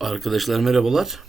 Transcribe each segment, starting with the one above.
Arkadaşlar merhabalar.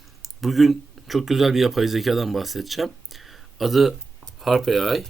Bugün çok güzel bir yapay zekadan bahsedeceğim. Adı Harp AI.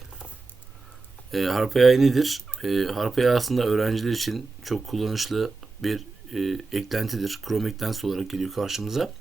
E, Harp AI nedir? E, Harp AI aslında öğrenciler için çok kullanışlı bir e, eklentidir. Chrome eklentisi olarak geliyor karşımıza.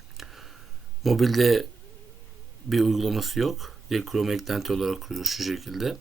Mobilde bir uygulaması yok. Direkt Chrome eklenti olarak kuruyor şu şekilde.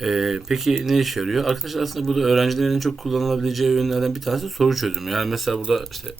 Ee, peki ne işe yarıyor? Arkadaşlar aslında burada öğrencilerin en çok kullanılabileceği yönlerden bir tanesi soru çözümü. Yani mesela burada işte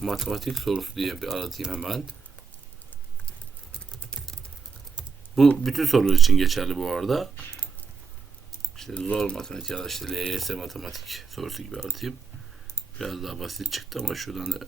matematik sorusu diye bir aratayım hemen. Bu bütün sorular için geçerli bu arada. İşte zor matematik ya da işte LYS matematik sorusu gibi aratayım. Biraz daha basit çıktı ama şuradan da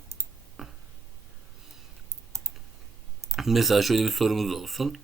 Mesela şöyle bir sorumuz olsun.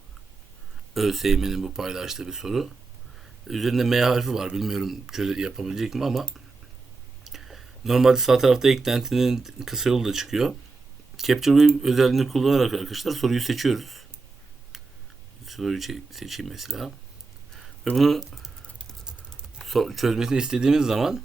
ÖSYM'nin bu paylaştığı bir soru. Üzerinde M harfi var. Bilmiyorum çöze yapabilecek mi ama normalde sağ tarafta eklentinin kısa yolu da çıkıyor. Capture Wave özelliğini kullanarak arkadaşlar soruyu seçiyoruz. Soruyu seçeyim mesela. Ve bunu çözmesini istediğimiz zaman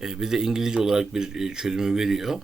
e, bize İngilizce olarak bir e, çözümü veriyor.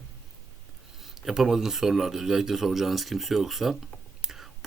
Yapamadığınız sorularda özellikle soracağınız kimse yoksa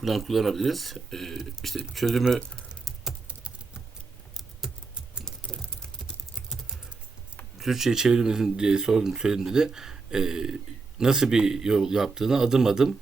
buradan kullanabiliriz. E, işte çözümü Türkçe'ye çevirir diye sordum söyledim dedi. E, nasıl bir yol yaptığını adım adım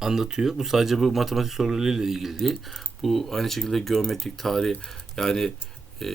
anlatıyor. Bu sadece bu matematik sorularıyla ilgili değil. Bu aynı şekilde geometrik tarih yani e,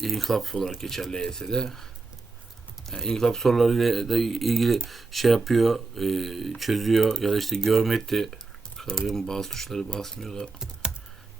inkılap olarak geçer LYS'de. Yani inkılap sorularıyla da ilgili şey yapıyor, e, çözüyor ya da işte geometri klavyenin bazı tuşları basmıyor da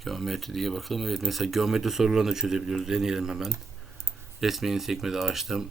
geometri diye bakalım. Evet mesela geometri sorularını çözebiliyoruz. Deneyelim hemen. Resmini sekmede açtım.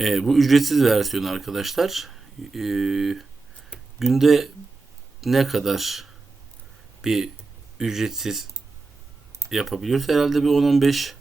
E, bu ücretsiz versiyon arkadaşlar. E, günde ne kadar bir ücretsiz yapabiliyoruz? Herhalde bir 10-15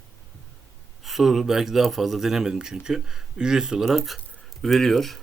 soru belki daha fazla denemedim çünkü ücretsiz olarak veriyor.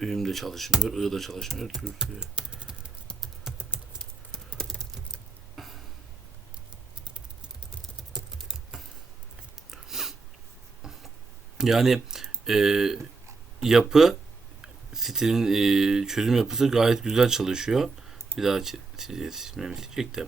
Üm de çalışmıyor, I da çalışmıyor. Türkiye. Yani e, yapı sitenin e, çözüm yapısı gayet güzel çalışıyor. Bir daha çizmemi isteyecek de.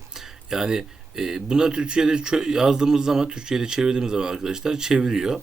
Yani e, bunları Türkçe'de yazdığımız zaman, Türkçe'de çevirdiğimiz zaman arkadaşlar çeviriyor.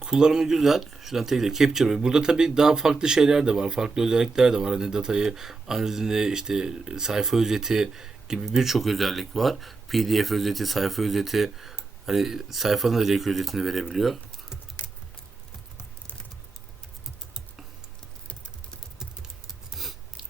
Kullanımı güzel. Şuradan tekrar capture. Burada tabii daha farklı şeyler de var. Farklı özellikler de var. Hani datayı analizinde işte sayfa özeti gibi birçok özellik var. PDF özeti, sayfa özeti, Hani sayfanın da direkt özetini verebiliyor.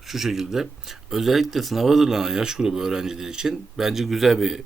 Şu şekilde. Özellikle sınav hazırlanan yaş grubu öğrenciler için bence güzel bir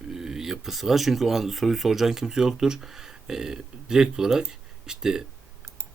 e, yapısı var. Çünkü o an soruyu soracağın kimse yoktur. E, direkt olarak işte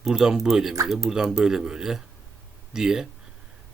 buradan böyle böyle, buradan böyle böyle diye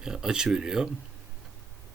e, açı veriyor.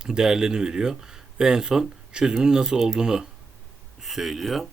Değerlerini veriyor. Ve en son çözümün nasıl olduğunu söylüyor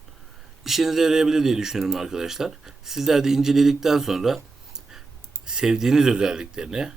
işinize yarayabilir diye düşünüyorum arkadaşlar. Sizler de inceledikten sonra sevdiğiniz özelliklerini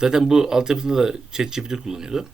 zaten bu altyapısında da ChatGPT kullanıyordu.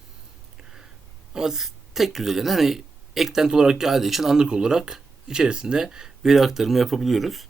Ama tek güzel hani eklenti olarak geldiği için anlık olarak içerisinde veri aktarımı yapabiliyoruz.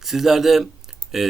Sizler de e,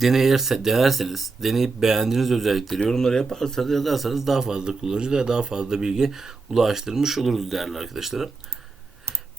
deneyerse, denerseniz, deneyip beğendiğiniz özellikleri yorumlara yaparsanız yazarsanız daha fazla kullanıcı daha fazla bilgi ulaştırmış oluruz değerli arkadaşlarım.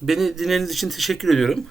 Beni dinlediğiniz için teşekkür ediyorum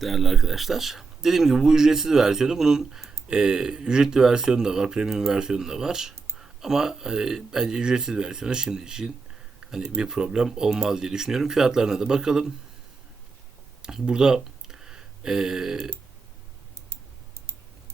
değerli arkadaşlar. Dediğim gibi bu ücretsiz versiyonu bunun e, ücretli versiyonu da var, premium versiyonu da var. Ama e, bence ücretsiz versiyonu şimdi için hani bir problem olmaz diye düşünüyorum. Fiyatlarına da bakalım. Burada eee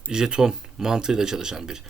jeton mantığıyla çalışan bir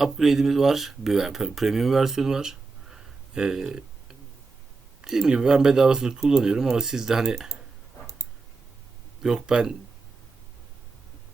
upgrade'imiz var. Bir premium versiyonu var. Ee, dediğim gibi ben bedavasını kullanıyorum ama siz de hani yok ben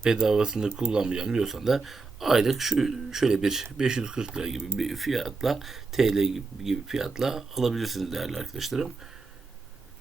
bedavasını kullanmayacağım diyorsan da aylık şu şöyle bir 540 lira gibi bir fiyatla TL gibi, gibi fiyatla alabilirsiniz değerli arkadaşlarım.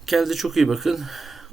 Kendinize çok iyi bakın.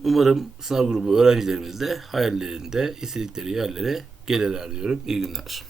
Umarım sınav grubu öğrencilerimiz de hayallerinde istedikleri yerlere gelirler diyorum. İyi günler.